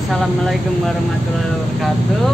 Assalamualaikum warahmatullahi wabarakatuh.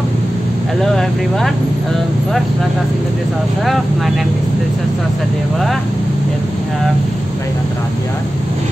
Hello everyone. Um, first, let us introduce ourselves. My name is Trisasa Sadewa. Here we have Raihan Radian.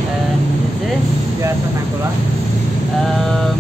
And this is Jasa Nakula. Um,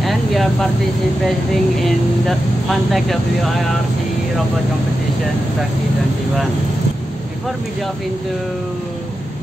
and we are participating in the Contact WIRC Robot Competition 2021. Before we delve into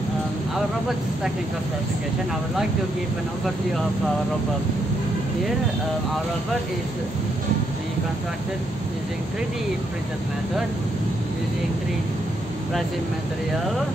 um, our robot's technical specification, I would like to give an overview of our robot here. Um, our robot is being constructed using 3D printed method, using 3 resin material,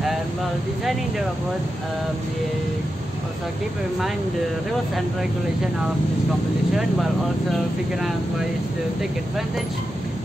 and while designing the robot, um, we also keep in mind the rules and regulation of this competition, while also figuring out ways to take advantage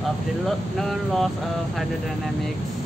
of the known laws of hydrodynamics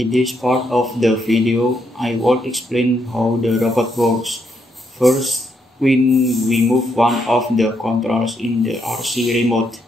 In this part of the video, I will explain how the robot works. First, when we move one of the controls in the RC remote,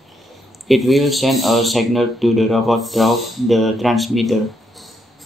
it will send a signal to the robot through the transmitter.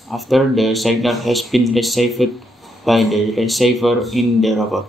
After the signal has been received by the receiver in the robot,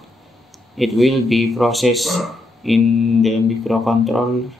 it will be processed in the microcontroller,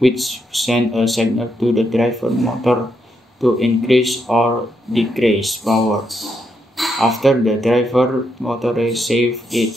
which send a signal to the driver motor to increase or decrease power. After the driver motor receives it,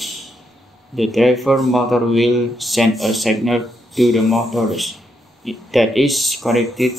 the driver motor will send a signal to the motors that is connected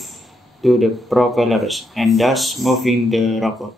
to the propellers and thus moving the robot.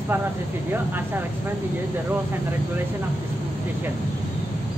As part of this video, I shall explain to you the rules and regulation of this competition.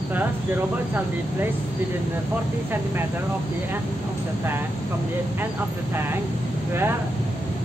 First, the robot shall be placed within 40 centimeter of the end of the tank, from the end of the tank, where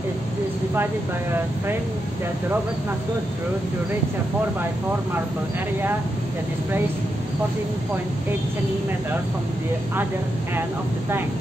it is divided by a frame that the robot must go through to reach a 4x4 marble area that is placed 14.8 centimeters from the other end of the tank.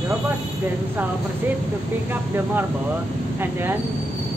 The robot then shall proceed to pick up the marble and then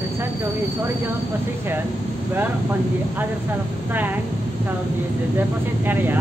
return to its original position where on the other side of the tank shall be the deposit area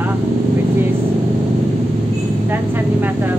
which is 10 centimeter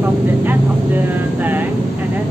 from the end of the tank and then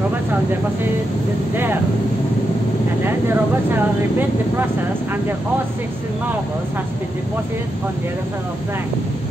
robot shall deposit there and then the robot shall repeat the process until all 16 marbles has been deposited on the other side of the tank.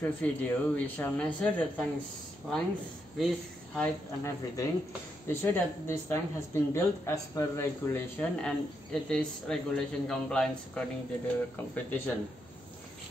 The video, we shall measure the tank's length, width, height, and everything. We show that this tank has been built as per regulation and it is regulation compliance according to the competition.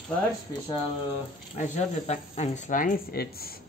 First, we shall measure the tank- tank's length. It's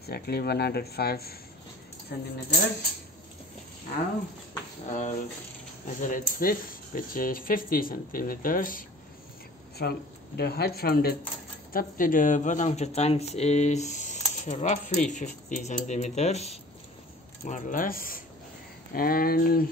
exactly 105 centimeters. Now, I'll measure its width, which is 50 centimeters. From the height from the top to the bottom of the tank is roughly 50 centimeters, more or less. And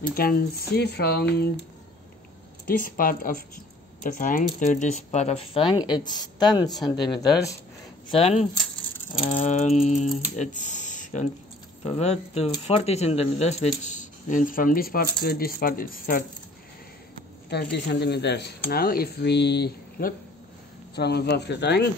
we can see from this part of the tank to this part of the tank, it's 10 centimeters. Then um, it's converted to 40 centimeters, which means from this part to this part it's 30 30 centimeters. Now if we look from above the tank,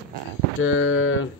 the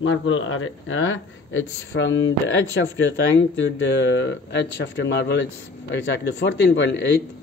marble area, it's from the edge of the tank to the edge of the marble, it's exactly 14.8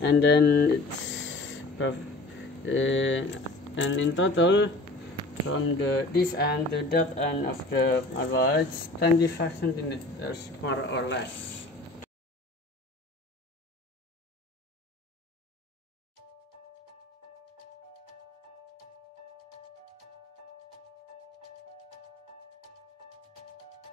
and then it's uh, and in total from the this end to that end of the marble it's 25 centimeters more or less.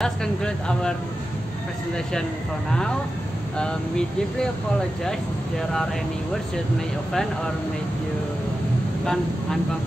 Let's conclude our presentation for now. Um, we deeply apologize if there are any words that may offend or make you un- uncomfortable.